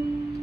嗯。